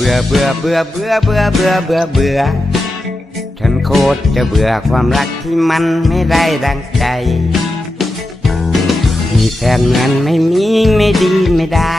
เบื่อเบื่อเบื่อเบื่อเบื่อเบื่อเบื่อเบื่อฉันโคตรจะเบื่อความรักที่มันไม่ได้ดังใจ มีแฟนเหมือนไม่มีไม่ดีไม่ได้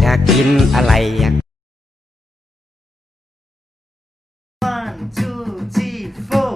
อยากกินอะไรอยาก One, two, three, four.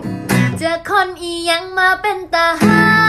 เจอคนอียังมาเป็นตาหัก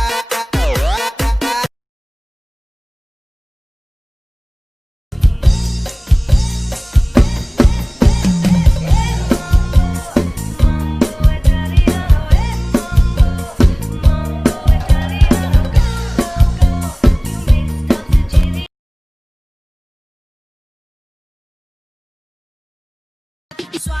So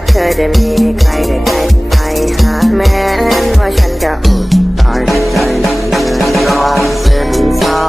ว่าเธอได้มีใครได้ใครไปหาแม้นว่าฉันจะอดตายใจเหลือยอมเส้นเศร้า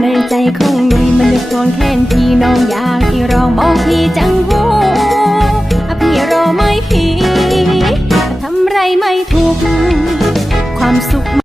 ในใจของหนุ่ยมันจะโกรธแค้นพี่น้องอยากที่ร้องบอกพี่จังหูอะพี่รอไม่พี่ทำไรไม่ถูกความสุข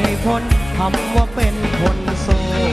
ให้พ้นคำว่าเป็นคนโสด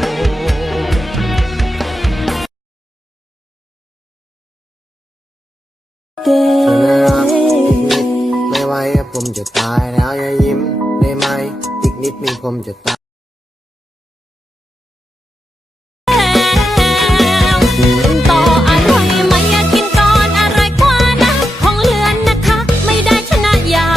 ไม่ไหวผมจะตายแล้วอย่ายิ้มได้ไหมอีกนิดนึงผมจะตาย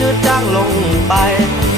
จืดจางลงไป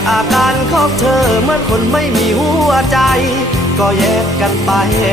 อาการของเธอเหมือนคนไม่มีหัวใจ ก็แยกกันไป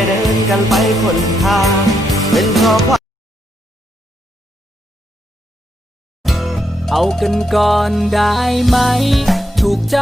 เดินกันไปคนทาง เป็นเพราะความเอากันก่อนได้ไหม ถูกใจ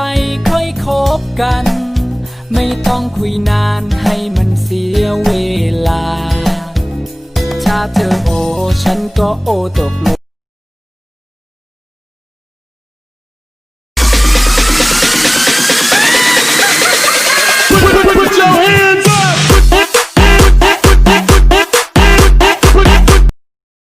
ค่อยคบกัน ไม่ต้องคุยนานให้มันเสียเวลา ถ้าเธอโอ ฉันก็โอตกลง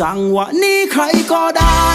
จังหวะนี้ใครก็ได้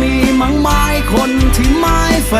มีมั้งไม้คนที่ไม่แฟ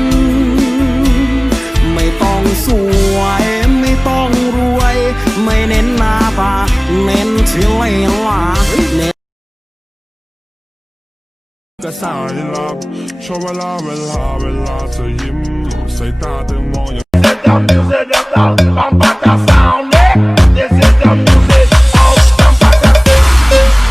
น ไม่ต้องสวย ไม่ต้องรวย ไม่เน้นหน้าตาเน้นที่เล่ห์ลาเน้นก็สายลับชอบเวลาเวลาเวลาเธอยิ้มสายตาเธอมองอย่าง